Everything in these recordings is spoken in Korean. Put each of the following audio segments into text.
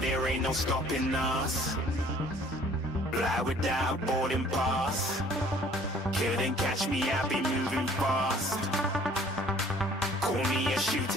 there ain't no stopping us. Fly without boarding pass. Couldn't catch me, I be moving fast.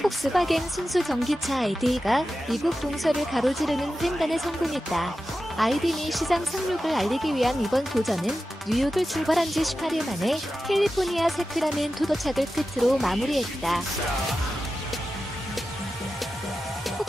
폭스바겐 순수 전기차 아이디가 미국 동서를 가로지르는 횡단에 성공했다. 아이딘이 시장 상륙을 알리기 위한 이번 도전은 뉴욕을 출발한 지 18일 만에 캘리포니아 세크라멘토 도착을 끝으로 마무리했다.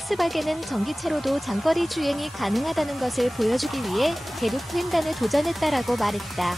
폭스바겐은 전기차로도 장거리 주행이 가능하다는 것을 보여주기 위해 대륙 횡단에 도전했다라고 말했다.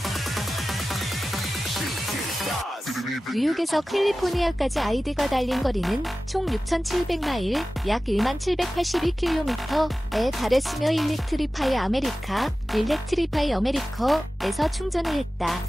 뉴욕에서 캘리포니아까지 ID가 달린 거리는 총 6,700마일, 약 1782km에 달했으며 Electrify America, Electrify America에서 충전을 했다.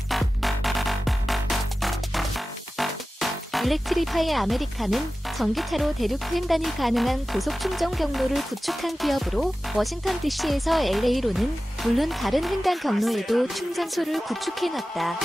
Electrify America는 전기차로 대륙 횡단이 가능한 고속 충전 경로를 구축한 기업으로 워싱턴 DC에서 LA로는 물론 다른 횡단 경로에도 충전소를 구축해놨다.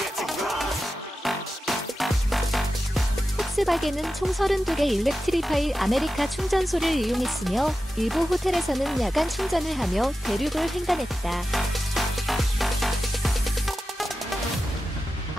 폭스바겐은 총 32개 Electrify America 충전소를 이용했으며 일부 호텔에서는 야간 충전을 하며 대륙을 횡단했다.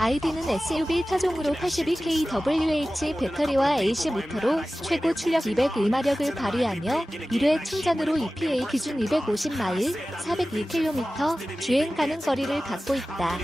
아이디는 SUV 타종으로 82kWh 배터리와 AC 모터로 최고 출력 201마력을 발휘하며 1회 충전으로 EPA 기준 250마일, 402km 주행 가능 거리를 갖고 있다.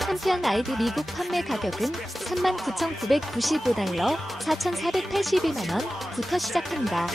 한편 아이디 미국 판매 가격은 39,995달러, 4,482만원부터 시작한다.